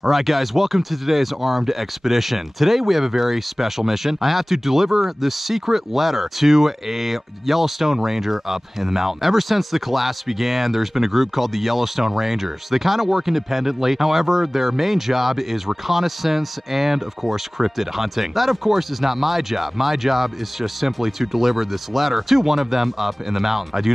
All right, guys, welcome to today's armed expedition. Today we have a very special mission. I have to deliver the secret letter to a Yellowstone Ranger up in the mountain. Ever since the collapse began, there's been a group called the Yellowstone Rangers. They kind of work independently. However, their main job is reconnaissance and, of course, cryptid hunting. That, of course, is not my job. My job is just simply to deliver this letter to one of them up in the mountain. I do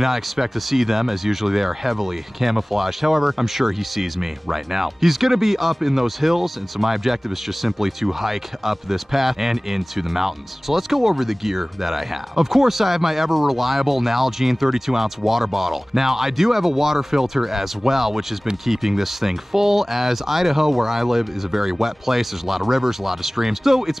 not expect to see them, as usually they are heavily camouflaged. However, I'm sure he sees me right now. He's going to be up in those hills, and so my objective is just simply to hike up this path and into the mountains. So let's go over the gear that I have. Of course, I have my ever reliable Nalgene 32 ounce water bottle. Now, I do have a water filter as well, which has been keeping this thing full as Idaho, where I live, is a very wet place. There's a lot of rivers, a lot of streams, so it's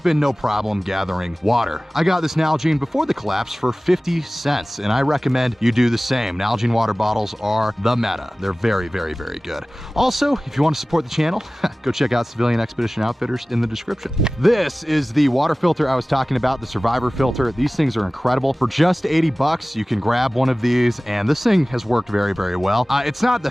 been no problem gathering water. I got this Nalgene before the collapse for 50 cents, and I recommend you do the same. Nalgene water bottles are the meta. They're very, very, very good. Also, if you want to support the channel, go check out Civilian Expedition Outfitters in the description. This is the water filter I was talking about, the Survivor filter. These things are incredible. For just 80 bucks, you can grab one of these, and this thing has worked very, very well. Uh, it's not the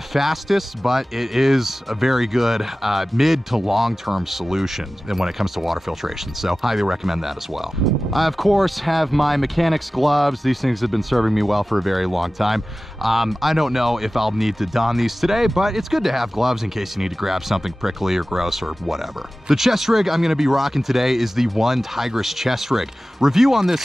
fastest, but it is a very good uh, mid to long-term solution when it comes to water filtration, so highly recommend that as well. I, of course, have my mechanics gloves. These things have been serving me well for a very long time. Um, I don't know if I'll need to don these today, but it's good to have gloves in case you need to grab something prickly or gross or whatever. The chest rig I'm gonna be rocking today is the OneTigris chest rig. Review on this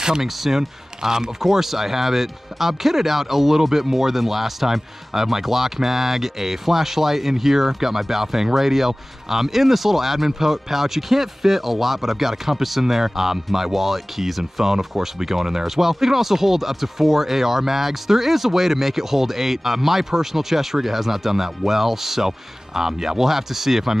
coming soon. Um, of course, I have it I'm kitted out a little bit more than last time. I have my Glock mag, a flashlight in here, I've got my Baofeng radio. Um, in this little admin pouch, you can't fit a lot, but I've got a compass in there. Um, my wallet, keys, and phone, of course, will be going in there as well. It can also hold up to four AR mags. There is a way to make it hold eight. Uh, my personal chest rig, it has not done that well, so um, yeah, we'll have to see if I'm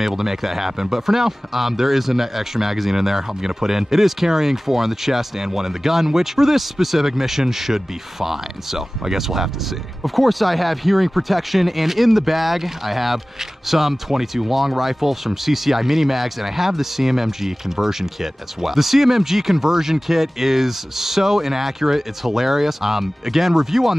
able to make that happen. But for now, um, there is an extra magazine in there I'm gonna put in. It is carrying four on the chest and one in the gun, which for this specific mission should be fine. So I guess we'll have to see. Of course, I have hearing protection and in the bag, I have some 22 long rifles from CCI Mini Mags and I have the CMMG conversion kit as well. The CMMG conversion kit is so inaccurate. It's hilarious. Um, again, review on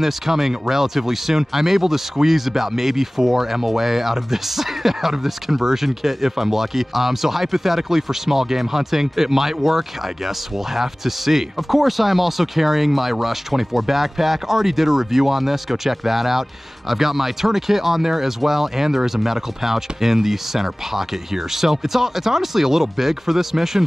this coming relatively soon. I'm able to squeeze about maybe four MOA out of this out of this conversion kit if I'm lucky. Um, so hypothetically for small game hunting, it might work. I guess we'll have to see. Of course, I'm also carrying my Rush 24 backpack. Already did a review on this. Go check that out. I've got my tourniquet on there as well, and there is a medical pouch in the center pocket here. So it's all it's honestly a little big for this mission,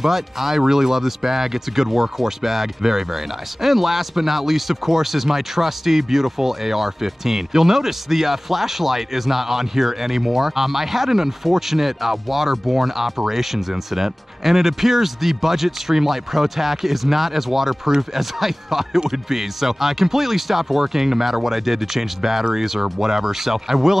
but I really love this bag. It's a good workhorse bag. Very, very nice. And last but not least, of course, is my trusty, beautiful AR-15. You'll notice the uh, flashlight is not on here anymore. Um, I had an unfortunate uh, waterborne operations incident, and it appears the budget Streamlight ProTac is not as waterproof as I thought it would be. So I completely stopped working no matter what I did to change the batteries or whatever. So I will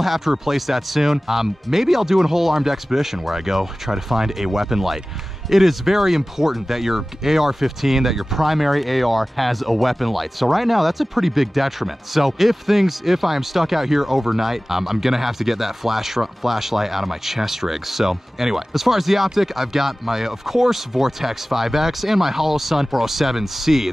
have to replace that soon. Um, maybe I'll do a whole armed expedition where I go try to find a weapon light it is very important that your AR-15, that your primary AR has a weapon light. So right now, that's a pretty big detriment. So if things, if I am stuck out here overnight, um, I'm gonna have to get that flash flashlight out of my chest rig. So anyway, as far as the optic, I've got my, of course, Vortex 5X and my Holosun 407C.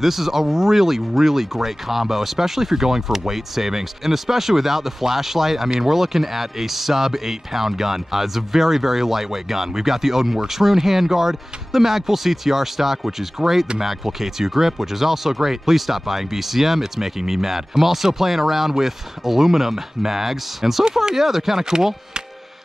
This is a really, really great combo, especially if you're going for weight savings. And especially without the flashlight, I mean, we're looking at a sub eight pound gun. Uh, it's a very, very lightweight gun. We've got the Odinworks Rune handguard, the Magpul CTR stock, which is great, the Magpul K2 grip, which is also great. Please stop buying BCM, it's making me mad. I'm also playing around with aluminum mags, and so far, yeah, they're kind of cool.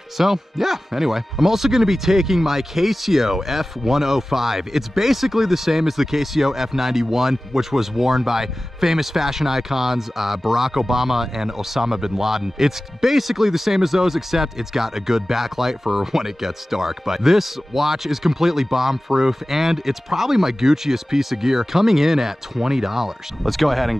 So yeah, anyway. I'm also gonna be taking my Casio F105. It's basically the same as the Casio F91, which was worn by famous fashion icons, uh, Barack Obama and Osama bin Laden. It's basically the same as those, except it's got a good backlight for when it gets dark. But this watch is completely bomb-proof, and it's probably my Gucciest piece of gear, coming in at $20. Let's go ahead and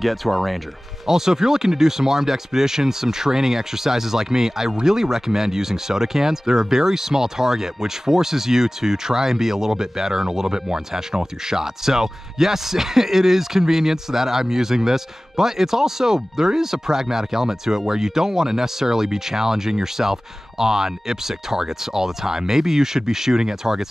get to our Ranger. Also, if you're looking to do some armed expeditions, some training exercises like me, I really recommend using soda cans. They're a very small target, which forces you to try and be a little bit better and a little bit more intentional with your shots. So yes, it is convenience that I'm using this, but it's also, there is a pragmatic element to it where you don't want to necessarily be challenging yourself on IPSC targets all the time. Maybe you should be shooting at targets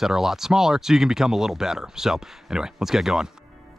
that are a lot smaller so you can become a little better. So anyway, let's get going.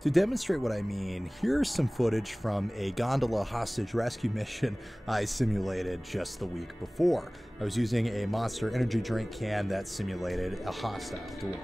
To demonstrate what I mean, here's some footage from a gondola hostage rescue mission I simulated just the week before. I was using a Monster energy drink can that simulated a hostile dwarf.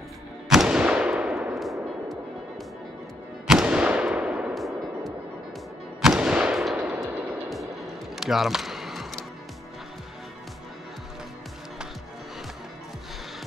Got him.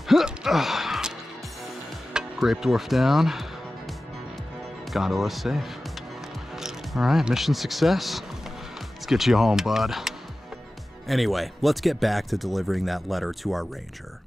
Grape dwarf down. Gondola safe. All right, mission success. Let's get you home, bud. Anyway, let's get back to delivering that letter to our ranger.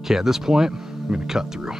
Okay, at this point, I'm gonna cut through.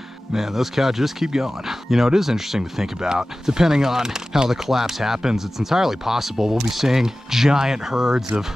Man, those cows just keep going. You know, it is interesting to think about. Depending on how the collapse happens, it's entirely possible we'll be seeing giant herds of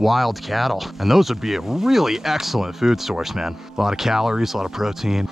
wild cattle. And those would be a really excellent food source, man. A lot of calories, a lot of protein.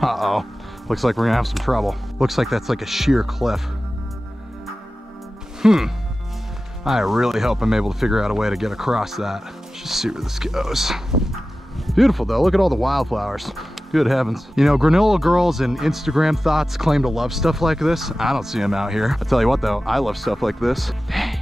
Uh-oh. Looks like we're gonna have some trouble. Looks like that's like a sheer cliff. Hmm. I really hope I'm able to figure out a way to get across that. Let's just see where this goes. Beautiful though, look at all the wildflowers. Good heavens. You know, granola girls and Instagram thoughts claim to love stuff like this. I don't see them out here. I tell you what though, I love stuff like this. Dang.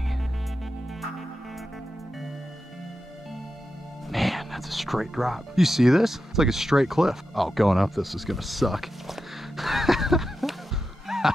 Man, that's a straight drop. You see this? It's like a straight cliff. Oh, going up this is gonna suck.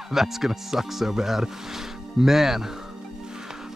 That's gonna suck so bad. Man,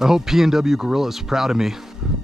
I hope PNW Gorilla is proud of me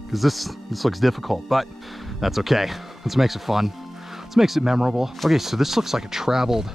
because this, this looks difficult, but that's okay. This makes it fun. This makes it memorable. Okay, so this looks like a traveled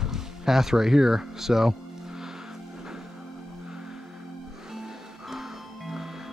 path right here, so.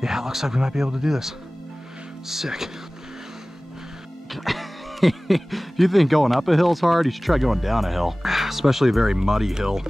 Yeah, it looks like we might be able to do this. Sick. if you think going up a hill is hard, you should try going down a hill, especially a very muddy hill.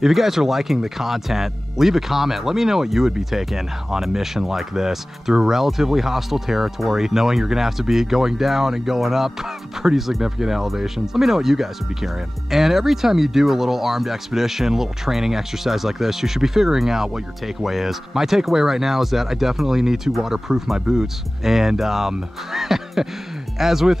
If you guys are liking the content, leave a comment. Let me know what you would be taking on a mission like this through relatively hostile territory, knowing you're gonna have to be going down and going up pretty significant elevations. Let me know what you guys would be carrying. And every time you do a little armed expedition, little training exercise like this, you should be figuring out what your takeaway is. My takeaway right now is that I definitely need to waterproof my boots. And um, as with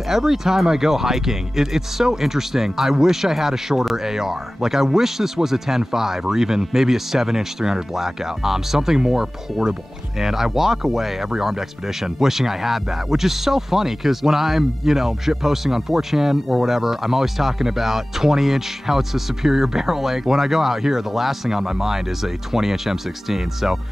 every time I go hiking, it, it's so interesting. I wish I had a shorter AR. Like I wish this was a 10.5 or even maybe a 7 inch 300 blackout. Um, something more portable. And I walk away every armed expedition wishing I had that, which is so funny because when I'm, you know, shit posting on 4chan or whatever, I'm always talking about 20 inch, how it's a superior barrel length. When I go out here, the last thing on my mind is a 20 inch M16. So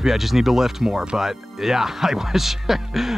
yeah, I just need to lift more. But yeah, I wish,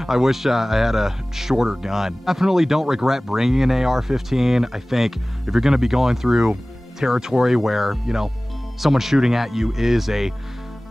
I wish uh, I had a shorter gun definitely don't regret bringing an AR-15. I think if you're gonna be going through territory where, you know, someone shooting at you is a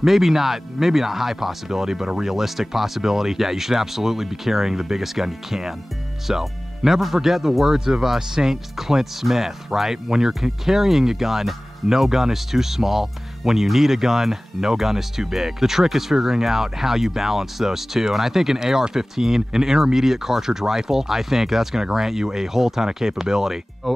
maybe not maybe not high possibility, but a realistic possibility, yeah, you should absolutely be carrying the biggest gun you can. So never forget the words of uh, St. Clint Smith, right? When you're carrying a gun, no gun is too small. When you need a gun, no gun is too big. The trick is figuring out how you balance those two. And I think an AR-15, an intermediate cartridge rifle, I think that's gonna grant you a whole ton of capability. Oh,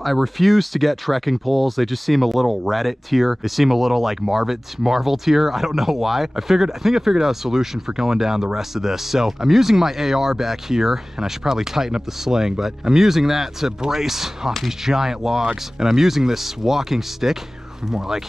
I refuse to get trekking poles. They just seem a little Reddit tier. They seem a little like Marvel tier. I don't know why. I figured, I think I figured out a solution for going down the rest of this. So I'm using my AR back here and I should probably tighten up the sling, but I'm using that to brace off these giant logs. And I'm using this walking stick, more like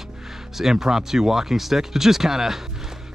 this impromptu walking stick to just kind of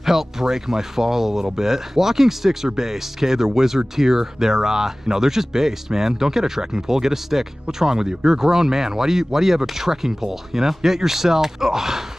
help break my fall a little bit. Walking sticks are based, okay? They're wizard tier. They're, uh, you know, they're just based, man. Don't get a trekking pole, get a stick. What's wrong with you? You're a grown man. Why do you, why do you have a trekking pole, you know? Get yourself, oh,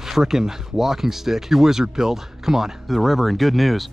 freaking walking stick. You wizard pilled. Come on, to the river and good news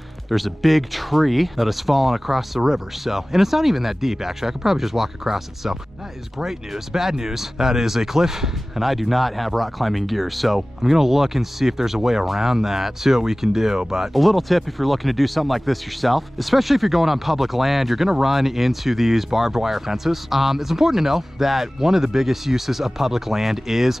there's a big tree that has fallen across the river. So, and it's not even that deep actually. I could probably just walk across it. So that is great news. Bad news, that is a cliff and I do not have rock climbing gear. So I'm gonna look and see if there's a way around that, see what we can do. But a little tip if you're looking to do something like this yourself, especially if you're going on public land, you're gonna run into these barbed wire fences. Um, it's important to know that one of the biggest uses of public land is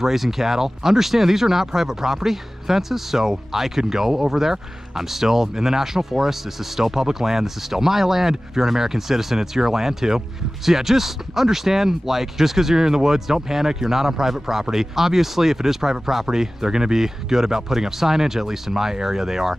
raising cattle. Understand these are not private property fences, so I couldn't go over there. I'm still in the national forest. This is still public land. This is still my land. If you're an American citizen, it's your land too. So yeah, just understand, like, just because you're in the woods, don't panic. You're not on private property. Obviously, if it is private property, they're gonna be good about putting up signage, at least in my area they are.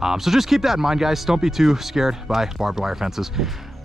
Um, so just keep that in mind, guys. Don't be too scared by barbed wire fences.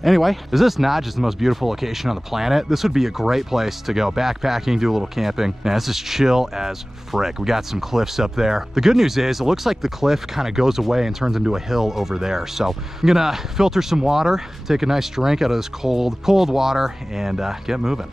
Anyway, is this not just the most beautiful location on the planet? This would be a great place to go backpacking, do a little camping. Man, this is chill as frick. We got some cliffs up there. The good news is it looks like the cliff kind of goes away and turns into a hill over there. So I'm gonna filter some water, take a nice drink out of this cold, cold water and uh, get moving.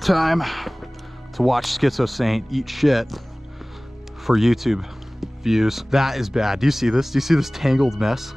Time to watch Schizo Saint eat shit for YouTube views. That is bad. Do you see this? Do you see this tangled mess?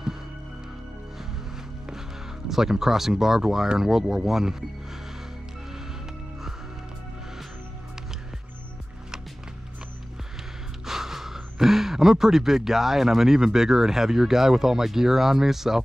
It's like I'm crossing barbed wire in World War One. I'm a pretty big guy and I'm an even bigger and heavier guy with all my gear on me. So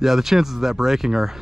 yeah, the chances of that breaking are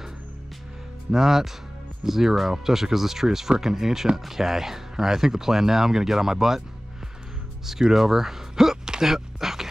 not zero, especially because this tree is freaking ancient. Okay, all right, I think the plan now, I'm gonna get on my butt, scoot over. Okay,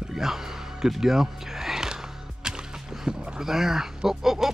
there we go, good to go. Okay, over there. Oh, oh,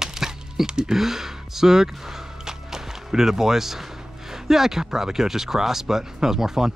oh, sick. We did it, boys. Yeah, I could, probably could have just crossed, but that was more fun.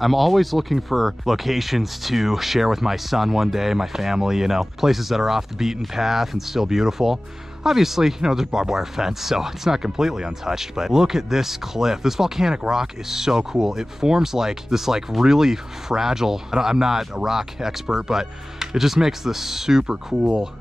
I'm always looking for locations to share with my son one day, my family, you know, places that are off the beaten path and still beautiful. Obviously, you know, there's barbed wire fence, so it's not completely untouched, but look at this cliff. This volcanic rock is so cool. It forms like this like really fragile, I'm not a rock expert, but it just makes this super cool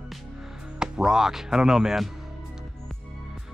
rock. I don't know, man.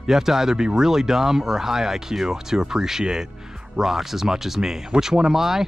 You have to either be really dumb or high IQ to appreciate rocks as much as me. Which one am I?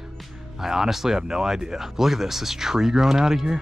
I honestly have no idea. Look at this, this tree growing out of here.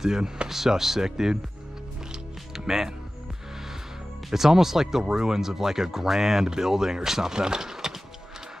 Dude, so sick, dude man, it's almost like the ruins of like a grand building or something.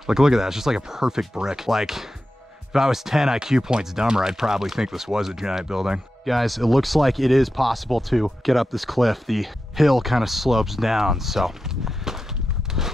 Like, look at that, it's just like a perfect brick. Like, if I was 10 IQ points dumber, I'd probably think this was a giant building. Guys, it looks like it is possible to get up this cliff. The hill kind of slopes down, so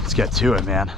let's get to it, man.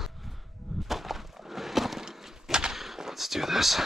Let's do this.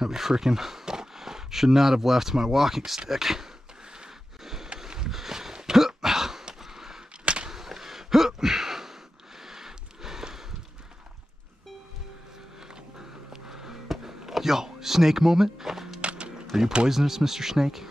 I'd be freaking, should not have left my walking stick. Yo, snake moment. Are you poisonous, Mr. Snake?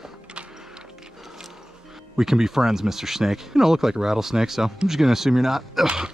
We can be friends, Mr. Snake. You don't look like a rattlesnake, so I'm just gonna assume you're not. Ugh.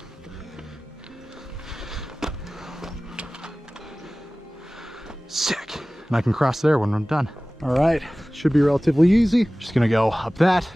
Sick. And I can cross there when I'm done. All right, should be relatively easy. Just gonna go up that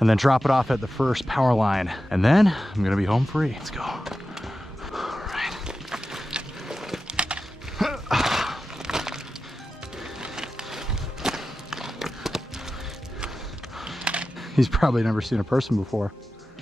and then drop it off at the first power line. And then I'm gonna be home free. Let's go. He's probably never seen a person before.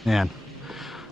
Man,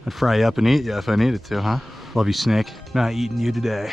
I'd fry you up and eat you if I needed to, huh? Love you, snake. Not eating you today.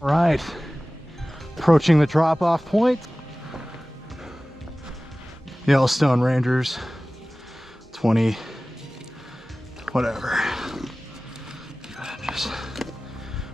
All right, approaching the drop-off point. Yellowstone Rangers, 20, whatever.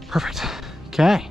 Perfect. Okay.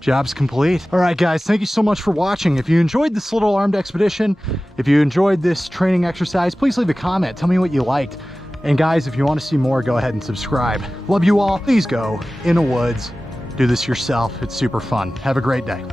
Job's complete. All right, guys, thank you so much for watching. If you enjoyed this little armed expedition, if you enjoyed this training exercise, please leave a comment. Tell me what you liked. And guys, if you want to see more, go ahead and subscribe. Love you all. Please go in the woods. Do this yourself. It's super fun. Have a great day.